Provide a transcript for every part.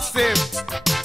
massive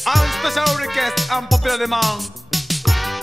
and special request and popular demand.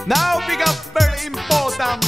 Now we got very important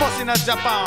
boss in Japan.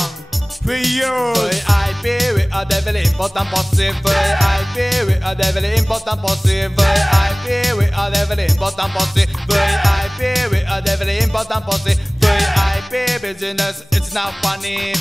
For you. VIP, we are very important posse. VIP, we are very important posse. VIP, we are very important posse. VIP, we are very important posse. VIP business, it's not funny.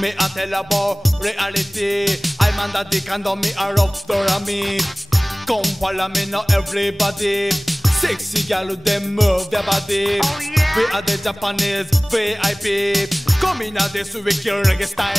Me a about reality. I'm on the and me a rough story me. Come follow me now everybody. Sexy girl, them move their body. Oh, yeah. We are the Japanese VIP. Come in at this with your reggae style.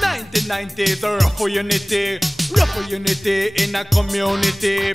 1990s, rough for unity. Rough for unity in a community.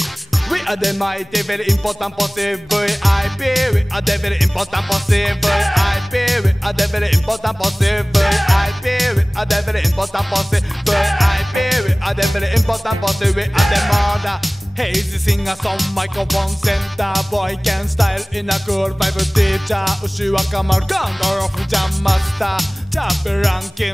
We are the mighty, very important posse. VIP. We are the very important posse. VIP. We are the very important posse. VIP. We are the very important posse. VIP. Are the very important posse. We are the mother. Hazy singer som microphone center Boy can style in a cool vibe teacher Ushua Kamal Condor of Jam Master. Champion ranking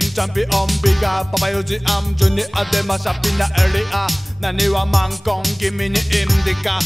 champion bigger Papa Yuji am Juni Adema Shapina area. Nani wa man kong kimi ni indika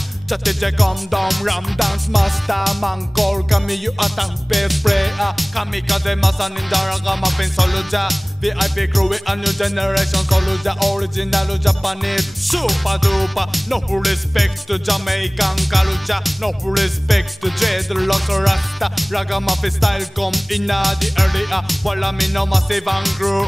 condom ram dance master Man call kami you attack base sprayer ah, Kamikaze masa nindara kama pin soldier VIP crew with a new generation soldier Original Japanese super duper No respect to Jamaican culture No respect to dreadlocks rasta Ragamuffin style come in the area ah, While I'm in a massive and crew.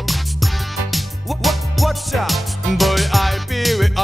What, what,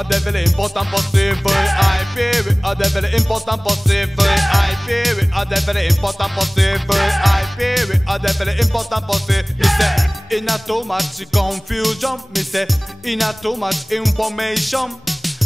the very important posse. VIP, we are the very important posse. VIP, we are the very important posse. VIP, we are the very important posse. Me in a too much confusion. Say, in a too much information.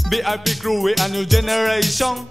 VIP crew, we a new generation.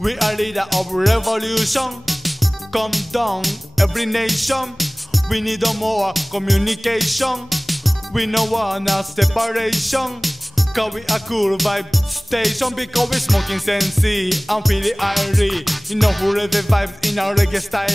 We are leader of revolution. Come down, every nation. We need a more communication. We no want a separation. Cause we a cool vibe station because we smoking sensi and feeling airy. You know who the vibes in our reggae style.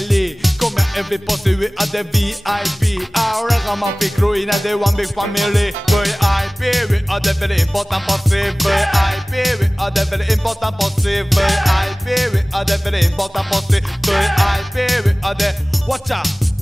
Come here every posse we are the VIP. Our ragamuffin crew in the one big family. VIP we are the very important posse. VIP we are the very important posse. VIP we are the very important posse. VIP we are the watch out.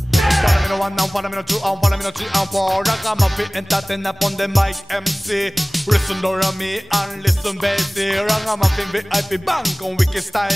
One now, follow me no two, and follow me no three and four. Ragamuffin entertain upon the mic MC. Listen to me and listen bassy. Ragamuffin VIP bank on wiki style.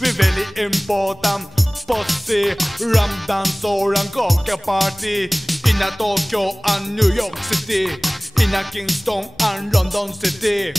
We very important posse. Ram dance or and cocktail party. In a Tokyo and New York City. In a Kingston and London City.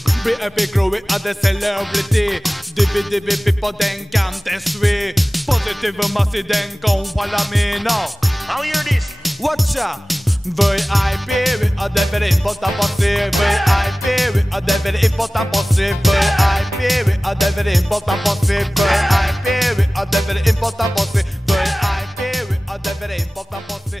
VIP crew we are the celebrity. People then can test we. Positive massive then come follow me now. How hear this? Watch out. VIP, we are the very important posse. VIP, we are the very important posse. VIP, we are the very important posse. VIP, we are the very important posse. VIP, we are the very important posse.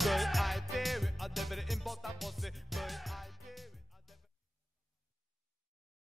VIP, we are the very important posse.